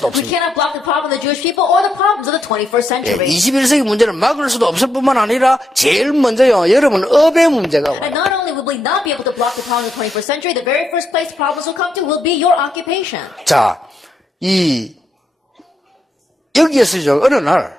수도 없습니다. cannot block the problem of the Jewish people or the problems of the 21st 예, century. 21세기 문제를 막을 수도 없을 뿐만 아니라 제일 먼저요. 여러분 업의 문제가 와요. And not only will we not be able to block the problems of the 21st century, the very first place problems will come to will be your occupation. 자, 이 여기에서죠. 어느 날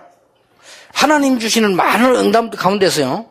하나님 주시는 많은 응답 가운데서요.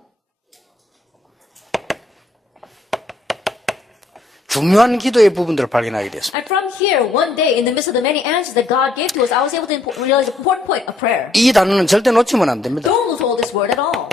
중요한 기도의 부분들을 발견하게 됐습니다. And from here, one day, in the midst of the many answers that God gave to us, I was able to impo- realize an important point of prayer. 이 단어는 절대 놓치면 안 됩니다. Don't lose hold of this word at all.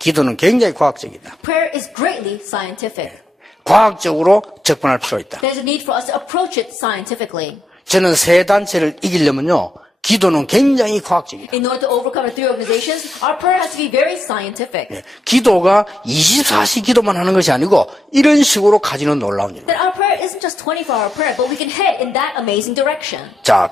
기도는 굉장히 과학적이다. Prayer is greatly scientific. 과학적으로 접근할 필요가 있다. There's a need for us to approach it scientifically. 저는 세 단체를 이기려면요. 기도는 굉장히 과학적이다. In order to overcome the three organizations, our prayer has to be very scientific. 예, 기도가 24시 기도만 하는 것이 아니고 이런 식으로 가지는 놀라운 일. That our prayer isn't just 24-hour prayer, but we can head in that amazing direction. 자,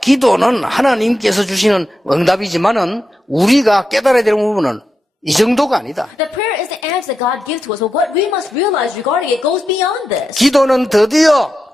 기도는 하나님께서 주시는 응답이지만은 우리가 깨달아야 되는 부분은 이 정도가 아니다. That prayer is the answer that God gives to us, but what we must realize regarding it goes beyond this. 기도는 드디어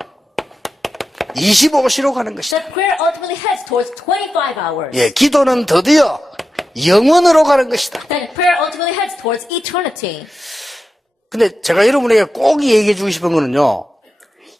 25시로 가는 것이다. That prayer ultimately heads towards 25 hours. 예, 기도는 드디어 영원으로 가는 것이다. 근데 제가 여러분에게 꼭 얘기해 주고 싶은 거는요.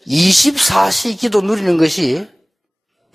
24시 기도 누리는 것이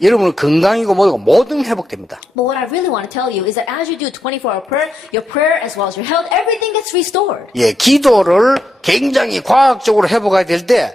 여러분 건강이고 뭐고 모든 회복됩니다. But what I really want to tell you is that as you do 24-hour prayer, your prayer as well as your health, everything gets restored. 예, 기도를 굉장히 과학적으로 회복해야 될 때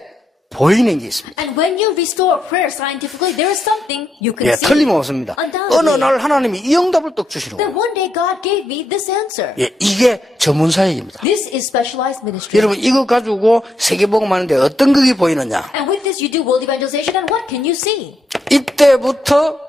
보이는 게 있습니다. And when you restore prayer scientifically, there is something you can 예, see. 틀림없습니다. 어느. 날 하나님이 이 응답을 떡 주시는 That 거예요. one day God gave me this answer. 예, 이게 전문 사역입니다. This is specialized ministry. 여러분 이거 가지고 세계복음 하는데 어떤 극이 보이느냐? And with this, you do world evangelization, and what can you see? 이때부터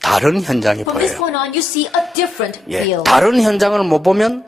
다른 현장이 From 보여요. point on, you see a different 예, field. 다른 현장을 못 보면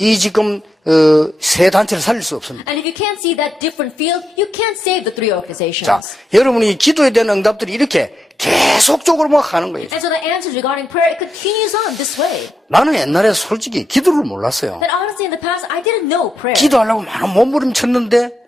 이 지금 어, 세 단체를 살릴 수 없습니다. And if you can't see that different field, you can't save the three organizations. 자, 여러분이 기도에 대한 응답들이 이렇게 계속적으로 막 가는 거예요. And so the answers regarding prayer, it continues on this way. 나는 옛날에 솔직히 기도를 몰랐어요. Honestly, in the past, I didn't know prayer. 기도하려고 많은 몸부림 쳤는데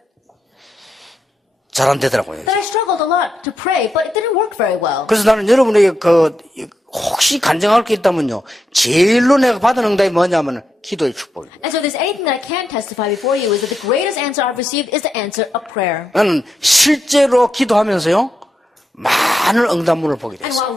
잘 안 되더라고요. That I struggled a lot to pray, but it didn't work very well. 그래서 나는 여러분에게 그 혹시 간증할 게 있다면요. 제일로 내가 받은 응답이 뭐냐면 기도의 축복입니다. And so if there's anything that I can testify before you is that the greatest answer I've received is the answer of prayer. 나는 실제로 기도하면서요. 많은 응답문을 보게 됐어요.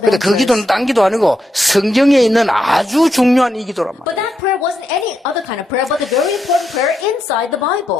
근데 그. 기도는 딴 기도 아니고 성경에 있는 아주 중요한 이 기도란 말이에요.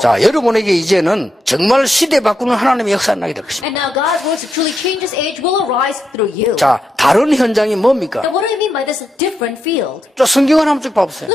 자, 여러분에게 이제는 정말 시대 바꾸는 하나님의 역사가 나게 될 것입니다. 자, 다른 현장이 뭡니까? 자, 성경을 한번 쭉 봐보세요.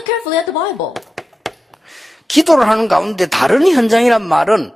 기도를 하는 가운데 다른 현장이란 말은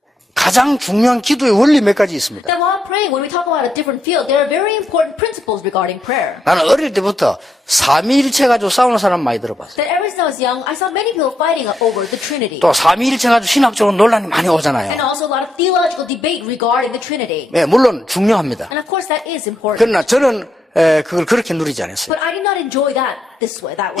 가장 중요한 기도의 원리 몇 가지 있습니다. That while praying, when we talk about a different field, there are very important principles regarding prayer. 나는 어릴 때부터 삼위일체 가지고 싸우는 사람 많이 들어봤어요. That ever since I was young, I saw many people fighting over the Trinity. 또 삼위일체 가지고 신학적으로 논란이 많이 And 오잖아요. also a lot of theological debate regarding the Trinity. 네, 물론 중요합니다. And of course that is important. 그러나 저는 에, 그걸 그렇게 누리지 않았어요. But I did not enjoy that this way, that way.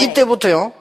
이때부터요.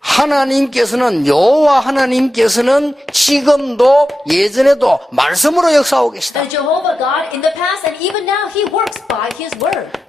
하나님께서는 여호와 하나님께서는 지금도 예전에도 말씀으로 역사하고 계시다.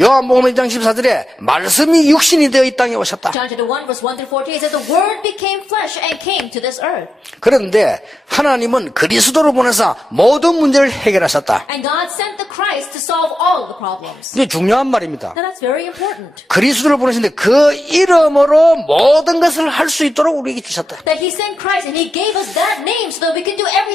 요한복음 1장 14절에 말씀이 육신이 되어 이 땅에 오셨다. John chapter 1 verse 1 through 14 it says the word became flesh and came to this earth. 그런데 하나님은 그리스도를 보내서 모든 문제를 해결하셨다. 이게 중요한 말입니다. 그리스도를 보내셨는데 그 이름으로 모든 것을 할 수 있도록 우리에게 주셨다.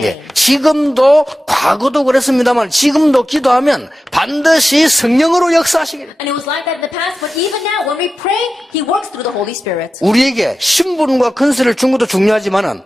예. 지금도 과거도 그랬습니다만 지금도 기도하면 반드시 성령으로 역사하시게 됩니다. And it was like that in the past, but even now when we pray, He works through the Holy Spirit. 우리에게 신분과 근세를 준 것도 중요하지만은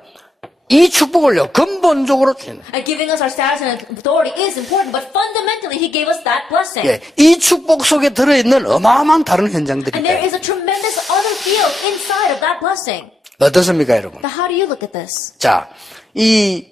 이 축복을요 근본적으로 주는 And giving us our status and authority is important, but fundamentally He gave us that blessing. 예, 이 축복 속에 들어 있는 어마어마한 다른 현장들이 And there 있다. is a tremendous other field inside of that blessing. 어떻습니까, 여러분? Now how do you look at this? 자, 이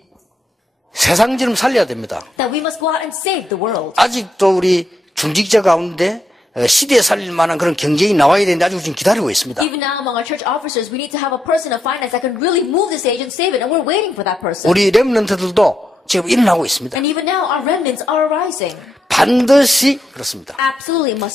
세상 지름 살려야 됩니다. That we must go out and save the world. 아직도 우리 중직자 가운데 어, 시대에 살릴 만한 그런 경쟁이 나와야 되는데 아직 지금 기다리고 있습니다. Even now among our church officers, we need to have a person of finance that can really move this age and save it, and we're waiting for that person. 우리 렘넌트들도 지금 일어나고 있습니다. And even now, our remnants are arising. 반드시 그렇습니다.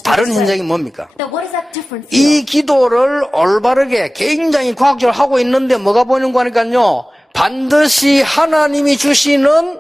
다른. 현장이 뭡니까? 이? 기도를 올바르게 굉장히 과학적으로 하고 있는데 뭐가 보이는 거니까요. 반드시 하나님이 주시는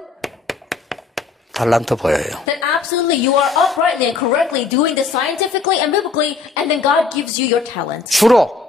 달란트 보여요. That absolutely you are uprightly and correctly doing this scientifically and biblically, and then God gives you your talent. 주로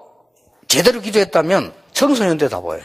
제대로 기도했다면 청소년 때 다 보여요.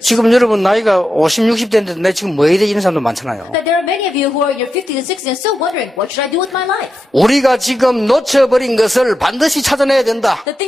지금 여러분 나이가 50, 60대인데 내 지금 뭐 해야 이런 사람도 많잖아요. That there are many of you who are in your 50s and 60s and still wondering, what should I do with my life? 우리가 지금 놓쳐버린 것을 반드시 찾아내야 된다. Of.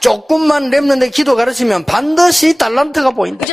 조금만 렘넌트 기도 가르치면 반드시 달란트가 보인다.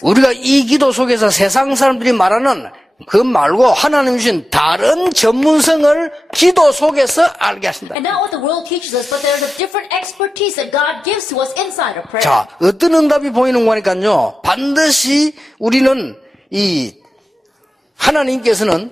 우리가 이 기도 속에서 세상 사람들이 말하는 그 말고 하나님 주신 다른 전문성을 기도 속에서 알게 하신다. And not what the world teaches us, but there's a different expertise that God gives to us inside of prayer. 자, 어떤 응답이 보이는 거니까요. 반드시 우리는 이 하나님께서는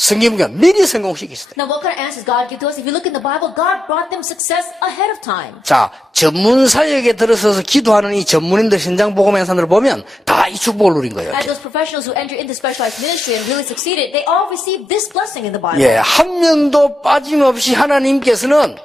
성경과 미리 성공시키시다. Now, what kind of answers God give to us? If you look in the Bible, God brought them success ahead of time. 자, 전문 사역에 들어서서 기도하는 이 전문인들 복음 행산들을 보면 다 이 축복을 누린 거예요. And those professionals who enter into specialized ministry and really succeeded, they all received this blessing in the Bible. 예, 한 명도 빠짐없이 하나님께서는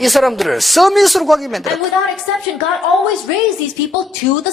이 사람들을 서밋으로 가게 만들었다.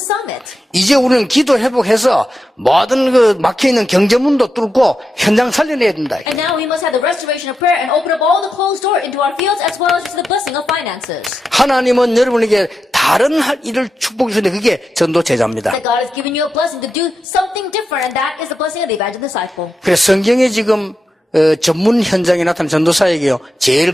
Summit. 이제 우리는 기도 회복해서 모든 그 막혀 있는 경제문도 뚫고 현장 살려내야 된다. And now we must have the restoration of prayer and open up all the closed door into our fields as well as into the blessing of finances. 하나님은 여러분에게 다른 할 일을 축복 주는데 그게 전도 제자입니다. That God has given you a blessing to do something different, and that is the blessing of the evangelist disciple. 그래서 성경에 지금 어, 전문 현장에 나타난 전도사에게요 제일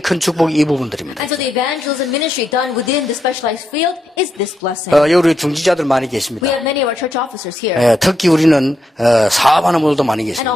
큰 축복이 이 부분들입니다. 어, 우리 중지자들 많이 계십니다. 예, 특히 우리는 어, 사업하는 분들도 많이 계십니다.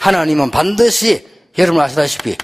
하나님은 반드시 여러분 아시다시피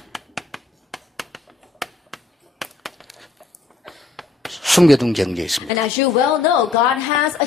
숨겨둔 경제 있습니다. And as you well know, God has a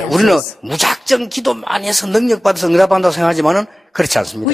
예, 우리는. 무작정 기도 많이 해서 능력 받아서 응답한다고 생각하지만은 그렇지 않습니다.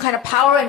kind of prayer.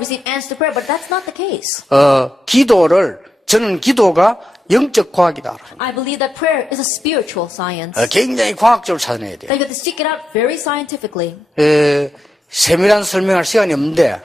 어, 기도를 저는 기도가 영적 과학이다. I believe that prayer is a spiritual science. 어, 굉장히 과학적으로 찾아내야 돼요. That you have to seek it out very scientifically. 에, 세밀한 설명할 시간이 없는데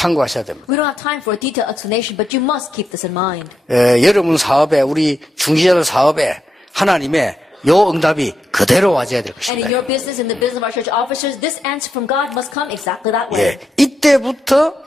참고하셔야 됩니다. We don't have time for a detailed explanation, but you must keep this in mind. 에, 여러분 사업에 우리 중지자들 사업에 하나님의 요 응답이 그대로 와줘야 될 And in 것입니다. your business, in the business of our church officers, this answer from God must come exactly that way. 예, 이때부터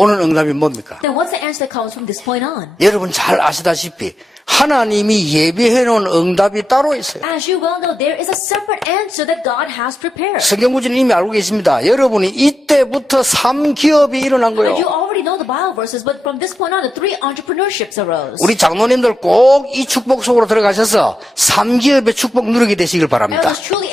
오늘 응답이 뭡니까? Then what's the answer that comes from this point on? 여러분 잘 아시다시피 하나님이 예비해 놓은 응답이 따로 있어요. As you well know, there is a separate answer that God has prepared. 성경구지는 이미 알고 계십니다. 여러분이 이때부터 3기업이 일어난 거예요. You already know the Bible verses, but from this point on, the three entrepreneurships arose. 우리 장로님들 꼭 이 축복 속으로 들어가셔서 3기업의 축복 누리게 되시길 바랍니다. Elders truly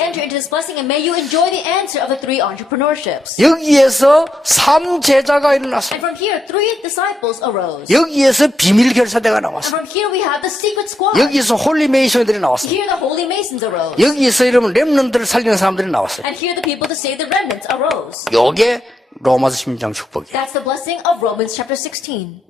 enter into this blessing, and may you enjoy the answer of the three entrepreneurships. 여기에서 3제자가 일어났어요. And from here, three disciples arose. 여기에서 비밀 결사대가 나왔어요. from here, we have the secret squad. 여기에서 홀리 메이션들이 나왔어요. Here, the holy masons arose. 여기에서 여러분 렘넌트를 살리는 사람들이 나왔어요. And here, the people to save the remnants arose. 요게 로마서 16장 축복이에요. That's the blessing of Romans chapter 16.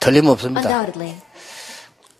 틀림없습니다. Undoubtedly.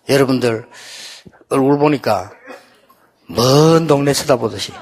여러분들 얼굴 보니까 먼 동네 쳐다보듯이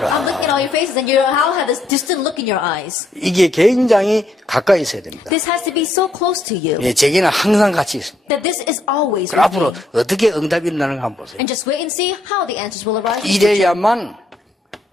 I'm looking at all your faces, and you now have this distant look in your eyes. 이게 굉장히 가까이 있어야 됩니다. This has to be so close to you 예, 제게는 항상 같이 있습니다. that this is always 그럼 앞으로. 어떻게 응답이 일어나는가 한번 보세요. And just wait and see how the answers will arise. 이래야만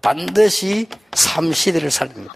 반드시 삼시대를 살립니다.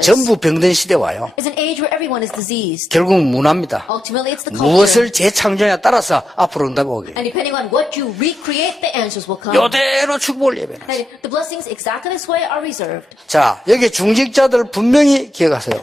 전부 병든 시대 와요. 결국 문화입니다. 무엇을 재창조냐에 따라서 앞으로 응답이 오게. 요대로 축복을 reserved. 자, 여기 중직자들 분명히 기억하세요.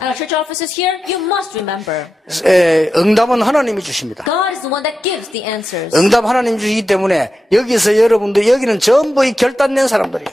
에, 응답은 하나님이 주십니다. 응답 하나님 주시기 때문에 여기서 여러분들 여기는 전부 이 결단낸 사람들이에요.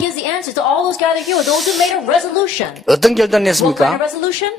Gives the answers to all those gathered here, those who made a resolution. 어떤 결단 What kind of resolution?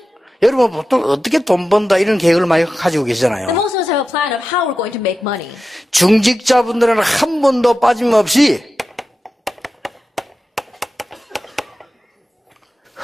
여러분 보통 어떻게 돈 번다 이런 계획을 많이 가지고 And 계시잖아요. most of us have a plan of how we're going to make money. 중직자분들은 한 번도 빠짐없이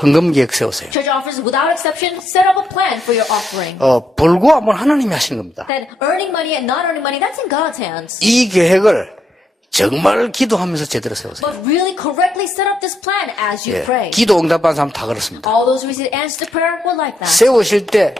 헌금 계획 세우세요. Church offers, without exception, set up a plan for your offering. 어, 벌고 한번 하나님이 하시는 겁니다. Then earning money and not earning money, that's in God's hands. 이 계획을 정말 기도하면서 제대로 세우세요. But really correctly set up this plan as you 예, pray. 기도 응답받은 사람 다 그렇습니다. All those who receive answer to prayer were like that. 세우실 때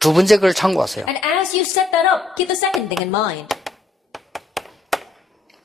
두 번째 걸 참고하세요. And as you set that up, keep the second thing in mind.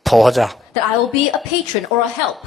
보호자, That I will be a patron or a help,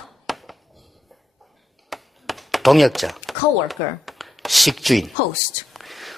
동역자, co-worker, 식주인. host.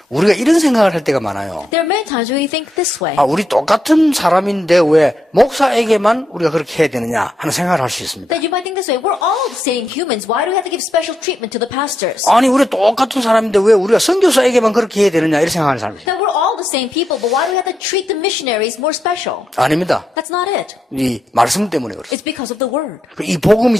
우리가 이런 생각을 할 때가 많아요. There are many times you think this way. 아, 우리 똑같은 사람인데 왜 목사에게만 우리가 그렇게 해야 되느냐 하는 생각을 할 수 있습니다. That you might think this way. We're all the same humans. Why do we have to give special treatment to the pastors? 아니, 우리 똑같은 사람인데 왜 우리가 선교사에게만 그렇게 해야 되느냐 이런 생각하는. That we're all the same people, but why do we have to treat the missionaries more special? 아닙니다. That's not it. 이 말씀 때문에 그렇습니다. It's because of the word. 이 복음이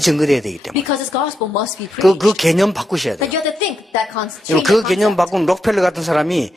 증거돼야 되기 때문에. Because His gospel must be 그, preached. 그 개념 바꾸셔야 돼요. That you have to think that concept. 그 개념 바꾼 록펠러 같은 사람이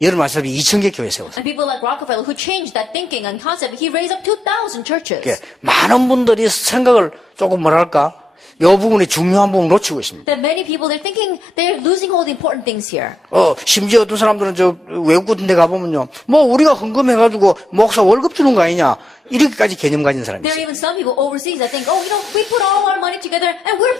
여러분 아시다시피 2,000개 교회 세웠어요. And people like Rockefeller who changed that thinking and concept, he raised up 2,000 churches. 예, 많은 분들이 생각을 조금 뭐랄까 요 부분이 중요한 부분 놓치고 있습니다. That many people, they're thinking they're losing all the important things here. 어, 심지어 어떤 사람들은 저 외국 같은 데 가보면요. 뭐 우리가 헌금해가지고 목사 월급 주는 거 아니냐. 이렇게까지 개념 가진 사람이 있어요. even some people overseas that think, oh, you know, we put all our money together and we're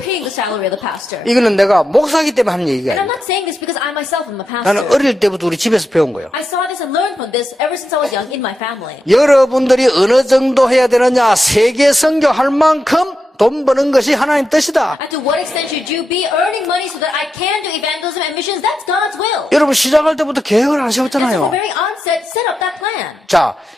paying the salary of the pastor. 이거는 내가 목사기 때문에 하는 얘기가 아니에요. not saying this because I myself am a 나는. 어릴 때부터 우리 집에서 배운 거예요. I saw this and learned from this ever since I was young in my family. 여러분들이 어느 정도 해야 되느냐. 세계 선교할 만큼 돈 버는 것이 하나님 뜻이다. And to what extent should you be earning money so that I can do evangelism and missions? That's God's will. 여러분 시작할 때부터 계획을 안 And so from 세웠잖아요. the very onset, set up that plan. 자,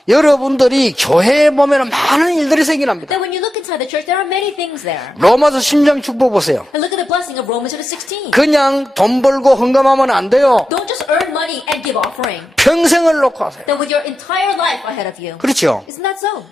여러분들이 교회에 보면 많은 일들이 생기납니다. Then when you look inside the church, there are many things there. 로마서 심장 축복 보세요. And look at the blessing of Romans chapter 16. 그냥 돈 벌고 헌금하면 안 돼요. Don't just earn money and give offering. 평생을 놓고 하세요. That with your entire life ahead of you. 그렇죠. Isn't that so?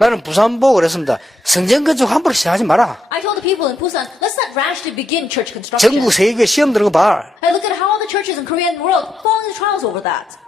나는 부산 보고 그랬습니다. 성전 건축 함부로 시작하지 마라. I told the people in Busan, let's not rashly begin church construction. 전국 세계 시험 들은 거 봐. And look at how all the churches in Korean world falling into trials over that.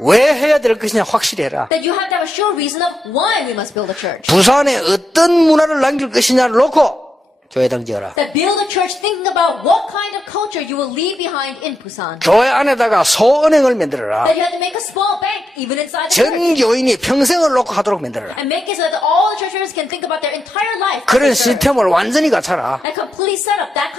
왜 해야 될 것이냐 확실히 해라. That you have to have a sure reason of why we must build a church. 부산에 어떤 문화를 남길 것이냐를 놓고 교회당 지어라. That build a church thinking about what kind of culture you will leave behind in Busan. 교회 안에다가 소은행을 만들어라. That you have to make a small bank even inside the church. 전 교인이 평생을 놓고 하도록 만들어라. And make it so that all the church members can think about their entire life. 그런. 시스템을 완전히 갖춰라. And completely set up that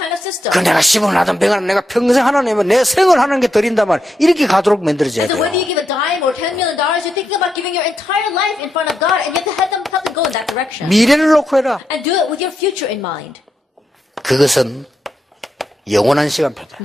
kind of system. 그 내가 10원 하든 100원 하든 내가 평생 하나님은 내 생을 하는 게 드린다만 이렇게 가도록 만들어져야 And so whether you give a dime or ten million dollars, you're thinking about giving your entire life in front of God, and you have to help them, help them go in that direction. 미래를 놓고 해라. And do it with your future in mind. 그것은 영원한 시간표다.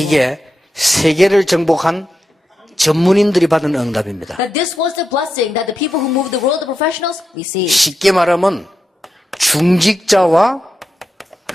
이게 세계를 정복한 전문인들이 받은 응답입니다. 쉽게 말하면 중직자와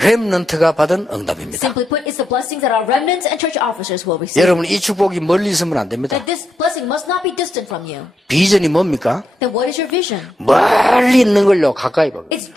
렘넌트가 받은 응답입니다. Simply put, it's the blessings that our remnants and church officers will receive. 여러분 이 축복이 멀리 있으면 안 됩니다. That this blessing must not be distant from you. 비전이 뭡니까? Then what is your vision? 멀리 있는 걸요 가까이 봐. It's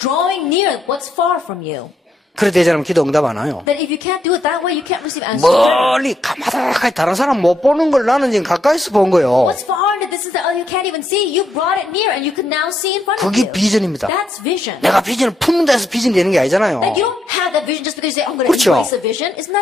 그래 되지 않으면 기도 응답 안 와요. Way. 멀리 가마다하게 다른 사람 못 보는 걸 나는 지금 가까이서 본 거요. Distance oh, of 그게. 비전입니다. 내가 비전을 품는다 해서 비전이 되는 게 아니잖아요. Say, 그렇죠.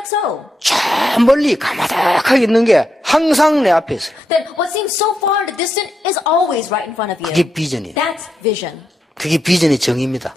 so? 저 멀리 가마다하게 있는 게 항상 내 앞에 있어요. That what seems so far in the distant is always right in front of you. 그게 비전이에요. That's vision. 그게 비전의 정의입니다.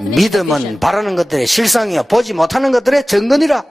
믿음은. 바라는 것들의 실상이요 보지 못하는 것들의 증거니라.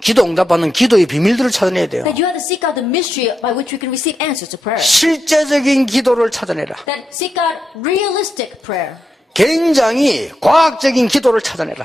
기도 응답받는 기도의 비밀들을 찾아내야 돼요. 실제적인 기도를 찾아내라. 굉장히 과학적인 기도를 찾아내라.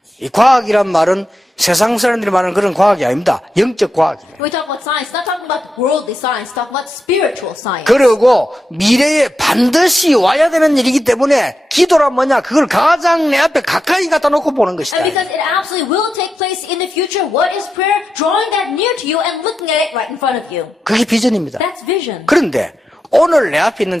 이 과학이란 말은 세상 사람들이 말하는 그런 과학이 아닙니다. 영적 과학이에요. We talk about science, not talking about worldly science, talking about spiritual science. 그리고 미래에 반드시 와야 되는 일이기 때문에 기도란 뭐냐? 그걸 가장 내 앞에 가까이 갖다 놓고 보는 것이다. And because it absolutely will take place in the future, what is prayer? Drawing that near to you and looking at it right in front of you. 그게 비전입니다. That's vision. 그런데 오늘 내 앞에 있는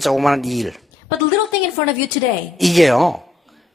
조그마한 이 일, But the little thing in front of you today, 이게요.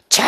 저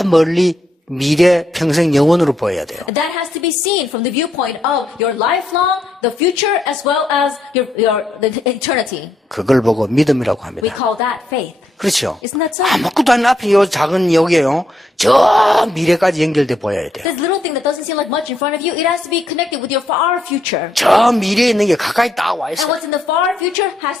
멀리 미래 평생 영원으로 보여야 돼요. That has to be seen from the viewpoint of your lifelong, the future, as well as your, your the eternity. 그걸 보고 믿음이라고 We 합니다. call that faith. 그렇죠. Isn't that so? 아무것도 아닌 앞에 요 작은 여기에요. 저 미래까지 연결돼 보여야 돼요. This little thing that doesn't seem like much in front of you, it has to be connected with your far future. 저 미래에 있는 게 가까이 딱와 And 있어요. what's in the far future has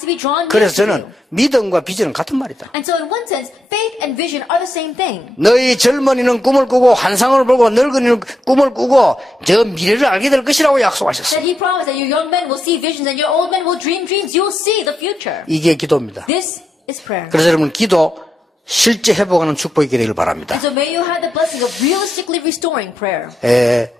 to be drawn 그래서 저는. 믿음과 비전은 같은 말이다. And so in one sense, faith and vision are the same thing. 너희 젊은이는 꿈을 꾸고 환상을 보고 늙은이는 꿈을 꾸고 저 미래를 알게 될 것이라고 약속하셨어요. That he promised that your young men will see visions and your old men will dream dreams. You'll see the future. 이게 기도입니다. This is prayer. 그래서 여러분 기도 실제 회복하는 축복이 되길 바랍니다. And so may you have the blessing of realistically restoring prayer. 에,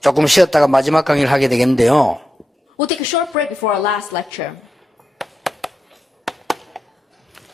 조금 쉬었다가 마지막 강의를 하게 되겠는데요. We'll take a short break before our last lecture.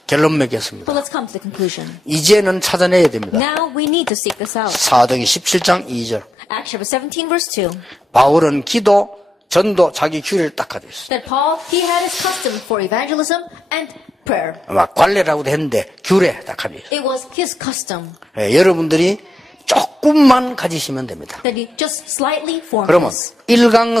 결론 맺겠습니다. But let's come to the conclusion. 이제는 찾아내야 됩니다. Now we need to seek this out. 사도기 17장 2절. Acts chapter 17 verse 2. 바울은 기도, 전도, 자기 규례를 딱 가지고 있어요. That Paul, he had his custom for evangelism and prayer. 막 관례라고도 했는데 규례 딱 가지고 있어요. It was his custom 예, 여러분들이 조금만 가지시면 됩니다. that he just slightly formed 그러면 this. 1강,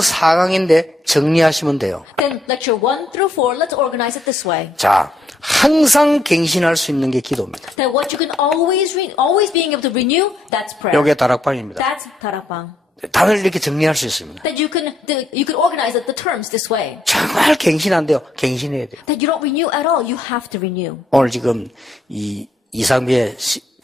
4강인데 정리하시면 돼요. Then lecture 1 through 4, let's organize it this way. 자, 항상 갱신할 수 있는 게 기도입니다. That what you can always, re- always being able to renew, that's prayer. 요게 다락방입니다. That's tarakbang. 단을 이렇게 정리할 수 있습니다. That you can, you can organize the terms this way. 정말 갱신 안 돼요. 갱신해야 돼요. That you don't renew at all, you have to renew. 오늘 지금 이 이상비의 시-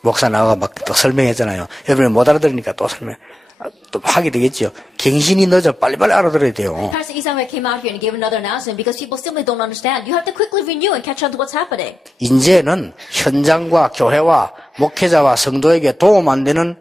목사 나와가 막또 설명했잖아요. 여러분이 못 알아들으니까 또 설명 아, 또 하게 되겠죠. 갱신이 늦어 빨리빨리 알아들어야 돼요. Pastor Isangwe came out here and gave another announcement because people simply don't understand. You have to quickly renew and catch on to what's happening. 이제는 현장과 교회와 목회자와 성도에게 도움 안 되는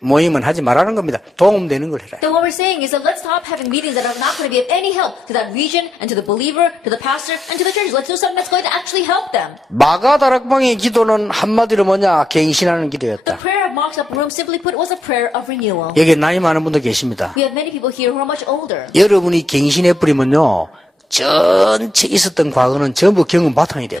모임은 하지 말라는 겁니다. 도움되는 걸 해라. Then what we're saying is that let's stop having meetings that are not going to be of any help to that region and to the believer, to the pastor, and to the church. Let's do something that's going to actually help them. 마가 다락방의 기도는 한마디로 뭐냐? 갱신하는 The 기도였다. prayer of Mark's upper room, simply put, was a prayer of renewal. 여기 나이 많은 분들 계십니다. We have many people here who are much older. 여러분이 갱신해 버리면요. 전체 있었던 과거는 전부 경험 바탕이 돼요.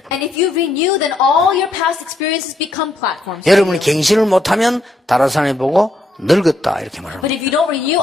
Renew, platforms. 여러분이 갱신을 못하면 다른 사람이 보고 늙었다 이렇게 말합니다. Renew.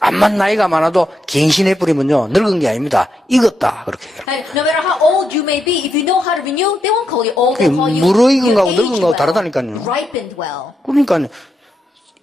암만 나이가 많아도 갱신해 버리면요 늙은 게 아닙니다. 익었다 그렇게 해요. No old you know renew, old. 무르익은 거하고 늙은 거하고 다르다니까요. ripened well. 그러니까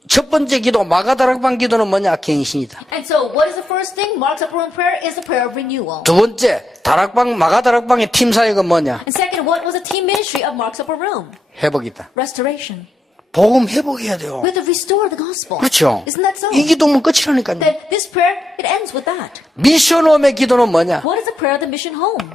첫 번째 기도 마가다락방 기도는 뭐냐 갱신이다. And so, what is the first thing? Mark's upper prayer is the prayer of renewal. 두 번째 다락방 마가다락방의 팀 사역은 뭐냐 And second, what was the team ministry of Mark's upper room? 회복이다. Restoration. 복음 회복해야 돼요. We have to restore the gospel. 그렇죠. Isn't that so? 이 기도면 끝이라니까요. That this prayer, it ends with that. 미션 홈의 기도는 뭐냐 What is the prayer of the mission home?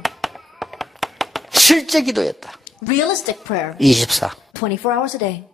실제 기도였다. Realistic prayer. 24. 24 hours a day.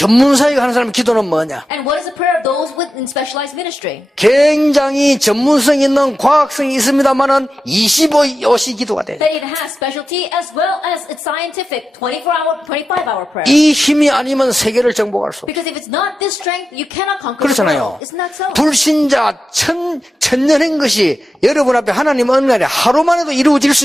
전문 사역 하는 사람 기도는 뭐냐 And what is the prayer of those with in specialized ministry? 굉장히 전문성 있는 과학성이 있습니다만은 25요시 기도가 돼. That it has specialty as well as its scientific 24 hour, 25 hour prayer. 이 힘이 아니면 세계를 정복할 수 없어. Because if it's not this strength, you cannot conquer the 그렇잖아요. so? 불신자 천, 천년한 것이 여러분 앞에 하나님恩날에 하루만 해도 이루어질 수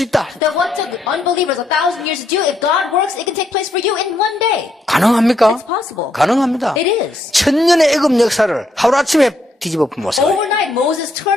있다. That what took unbelievers a thousand years to do, if God works, it can take place for you in one day. 가능합니까? It's possible. 가능합니다. It is. 천년의 애굽 역사를 하루아침에 뒤집어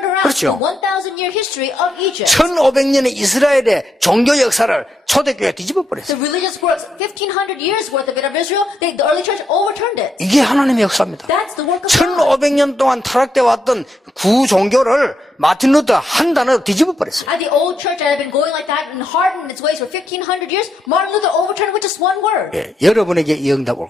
around 그렇죠. the 1,000 year history of Egypt. 1500년의 이스라엘의 종교 역사를 초대교회가 뒤집어 버렸어요. The religious works, 1,500 years worth of it of Israel, they, the early church overturned it. 이게 하나님의 역사입니다. That's the work of God. 1500년 동안 타락돼 왔던 구종교를 마틴 루터 한 단어로 뒤집어 버렸어요. At the old church that had been going like that and hardened its ways for 1,500 years, Martin Luther overturned it with just one word. 예, 여러분에게 이 응답 올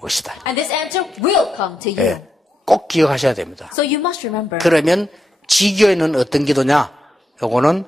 것이다. And this answer will come to you. 예, 꼭 기억하셔야 됩니다. So you must remember. 그러면 지교에는 어떤 기도냐? 요거는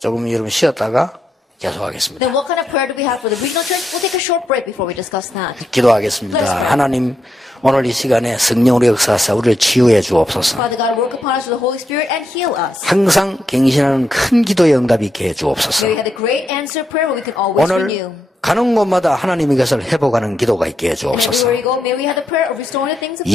조금 여러분 쉬었다가 계속하겠습니다. Then what kind of prayer do we have for the regional church? We'll take a short break before we discuss that. 기도하겠습니다. 하나님 오늘 이 시간에 성령으로 역사하사 우리를 치유해 주옵소서. Father God, work upon us with the Holy Spirit and heal us. 항상 갱신하는 큰 기도의 응답이 있게 해 주옵소서. May we have the great answer prayer where we can always renew. 오늘 가는 곳마다 하나님의 것을 회복하는 기도가 있게 해 And 주옵소서. everywhere we go, may we have the prayer of restoring the things of God.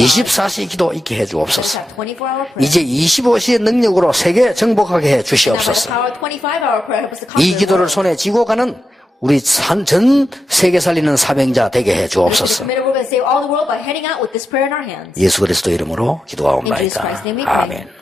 24시 기도 있게 해 Let us 주옵소서. have 24-hour prayer. 이제 25시의 능력으로 세계 정복하게 해 Now by the 주시옵소서. power of 25-hour prayer, help us to conquer 이 기도를. 손에 쥐고 가는 우리 산, 전 세계 살리는 사명자 되게 해 주옵소서. 예수 그리스도 이름으로 기도하옵나이다. 아멘.